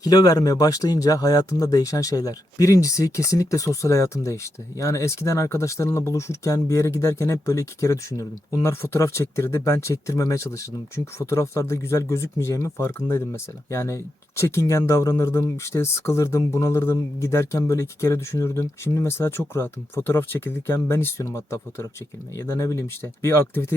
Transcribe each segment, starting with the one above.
Kilo vermeye başlayınca hayatımda değişen şeyler. Birincisi kesinlikle sosyal hayatım değişti. Yani eskiden arkadaşlarımla buluşurken bir yere giderken hep böyle iki kere düşünürdüm. Bunlar fotoğraf çektirdi ben çektirmemeye çalışırdım. Çünkü fotoğraflarda güzel gözükmeyeceğimin farkındaydım mesela. Yani çekingen davranırdım, işte sıkılırdım, bunalırdım. Giderken böyle iki kere düşünürdüm. Şimdi mesela çok rahatım. Fotoğraf çekilirken ben istiyorum hatta fotoğraf çekilmeyi. Ya da ne bileyim işte bir aktivite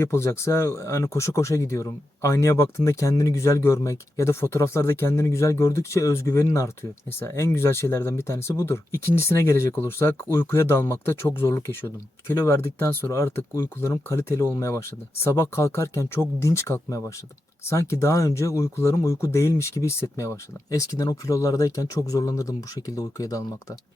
yapılacaksa hani koşa koşa gidiyorum. Aynaya baktığında kendini güzel görmek ya da fotoğraflarda kendini güzel gördükçe özgüvenin artıyor. Mesela en güzel şeylerden bir tanesi budur. İkincisine gelecek olursak uykuya dalmakta çok zorluk yaşıyordum. Kilo verdikten sonra artık uykularım kaliteli olmaya başladı. Sabah kalkarken çok dinç kalkmaya başladım. Sanki daha önce uykularım uyku değilmiş gibi hissetmeye başladım. Eskiden o kilolardayken çok zorlanırdım bu şekilde uykuya dalmakta.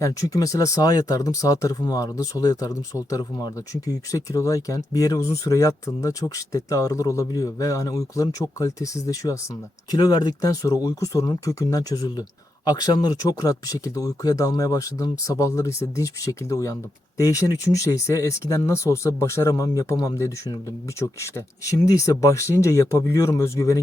Yani çünkü mesela sağa yatardım sağ tarafım ağrıdı, sola yatardım sol tarafım ağrıdı. Çünkü yüksek kilodayken bir yere uzun süre yattığında çok şiddetli ağrılar olabiliyor ve hani uykuların çok kalitesizleşiyor aslında. Kilo verdikten sonra uyku sorunum kökünden çözüldü. Akşamları çok rahat bir şekilde uykuya dalmaya başladım. Sabahları ise dinç bir şekilde uyandım. Değişen üçüncü şey ise eskiden nasıl olsa başaramam yapamam diye düşünürdüm birçok işte. Şimdi ise başlayınca yapabiliyorum özgüveni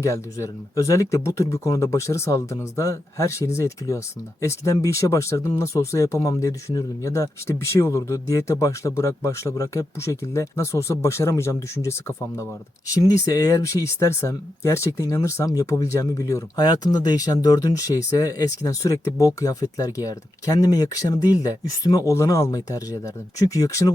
geldi üzerime. Özellikle bu tür bir konuda başarı sağladığınızda her şeyinizi etkiliyor aslında. Eskiden bir işe başlardım nasıl olsa yapamam diye düşünürdüm. Ya da işte bir şey olurdu diyete başla bırak başla bırak hep bu şekilde nasıl olsa başaramayacağım düşüncesi kafamda vardı. Şimdi ise eğer bir şey istersem gerçekten inanırsam yapabileceğimi biliyorum. Hayatımda değişen dördüncü şey ise eskiden sürekli bol kıyafetler giyerdim. Kendime yakışanı değil de üstüme olanı almayı tercih ederdim. Çünkü yakışını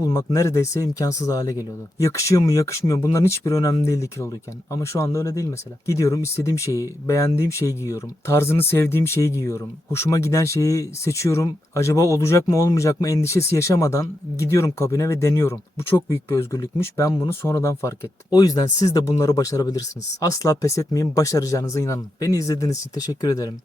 bulmak neredeyse imkansız hale geliyordu. Yakışıyor mu yakışmıyor mu bunların hiçbiri önemli değildi kiloluyken. Ama şu anda öyle değil mesela. Gidiyorum istediğim şeyi, beğendiğim şeyi giyiyorum. Tarzını sevdiğim şeyi giyiyorum. Hoşuma giden şeyi seçiyorum. Acaba olacak mı olmayacak mı endişesi yaşamadan gidiyorum kabine ve deniyorum. Bu çok büyük bir özgürlükmüş. Ben bunu sonradan fark ettim. O yüzden siz de bunları başarabilirsiniz. Asla pes etmeyin, başaracağınıza inanın. Beni izlediğiniz için teşekkür ederim.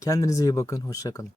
Kendinize iyi bakın, hoşçakalın.